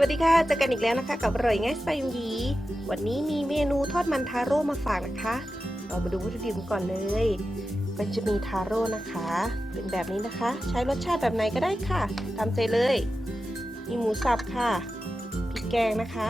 วัสดีค่ะเจอกันอีกแล้วนะคะกับอร่อยง่ายสไตล์ยงยีวันนี้มีเมนูทอดมันทาโร่มาฝากนะคะ เรามาดูวัตถุดิบก่อนเลยก็จะมีทาโร่นะคะ เป็นแบบนี้นะคะ ใช้รสชาติแบบไหนก็ได้ค่ะ ตามใจเลย มีหมูสับค่ะพริกแกงนะคะ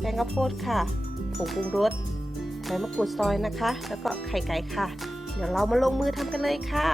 แกงข้าวโพดค่ะผงปรุงรสใบมะกรูดซอยนะคะ แล้วก็ไข่ไก่ค่ะ เดี๋ยวเรามาลงมือทำกันเลยค่ะ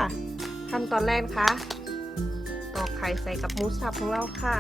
ขั้นตอนแรกนะคะตอกไข่ใส่กับหมูสับของเราค่ะ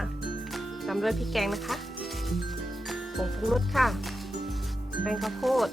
ตามด้วยพริกแกงนะคะผงปรุงรสค่ะ แป้งข้าวโพด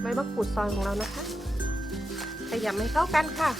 ใบมะกรูดซอยของเรานะคะ ขยำให้เข้ากันค่ะ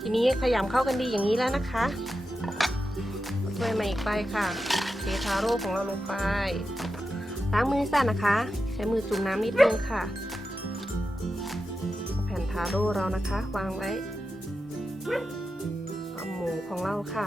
ทีนี้ขยำเข้ากันดีอย่างนี้แล้วนะคะถ้วยมาอีกใบค่ะเททาโร่ของเราลงไป ล้างมือให้สะนะคะ ใช้มือจุ่มน้ำนิดนึงค่ะ แผ่นทาโร่เรานะคะ วางไว้ เอาหมูของเราค่ะ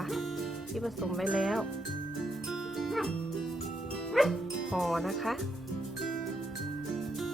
ที่ผสมไว้แล้วห่อนะคะ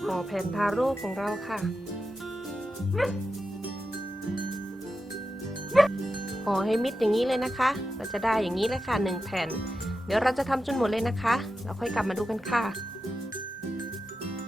ห่อแผ่นทาโร่ของเราค่ะห่อให้มิดอย่างนี้เลยนะคะ เราจะได้อย่างนี้เลยค่ะหนึ่งแผ่น เดี๋ยวเราจะทำจนหมดเลยนะคะ เราค่อยกลับมาดูกันค่ะ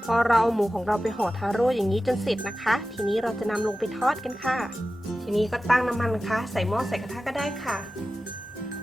พอเราเอาหมูของเราไปห่อทาโร่อย่างนี้จนเสร็จนะคะ ทีนี้เราจะนำลงไปทอดกันค่ะ ทีนี้ก็ตั้งน้ำมันนะคะ ใส่หม้อใส่กระทะก็ได้ค่ะ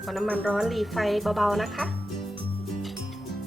พอน้ำมันร้อนรีไฟเบาๆนะคะ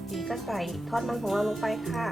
ทีนี้ก็ใส่ทอดมันของเราลงไปค่ะ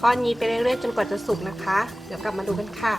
ทอดนี้ไปเรื่อยๆจนกว่าจะสุกนะคะ เดี๋ยวกลับมาดูกันค่ะ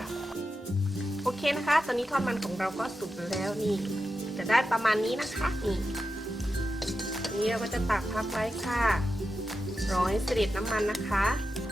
โอเคนะคะ ตอนนี้ทอดมันของเราก็สุกแล้วนี่ จะได้ประมาณนี้นะคะ นี่นี้เราก็จะตักพับไว้ค่ะร้อยเสด็จน้ำมันนะคะ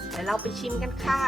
เดี๋ยวเราไปชิมกันค่ะ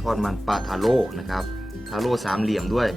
ทอดมันปลาทาโร่นะครับ ทาโร่สามเหลี่ยมด้วย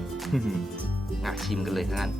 อะชิมกันเลยทั้งนั้น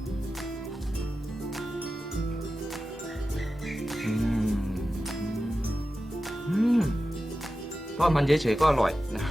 ทอดมันเฉยๆก็อร่อยนะ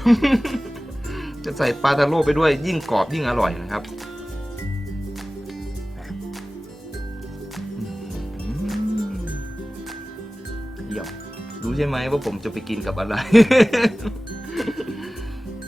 จะใส่ปลาทาโร่ไปด้วยยิ่งกรอบยิ่งอร่อยนะครับเยี่ยมรู้ใช่ไหมว่าผมจะไปกินกับอะไร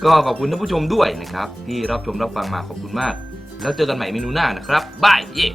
ก็ขอบคุณท่านผู้ชมด้วยนะครับ ที่รับชมรับฟังมาขอบคุณมาก แล้วเจอกันใหม่เมนูหน้านะครับบายเย่